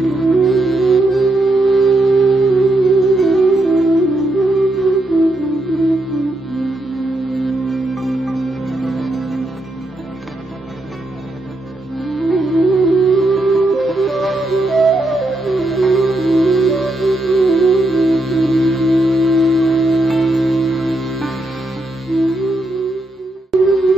you.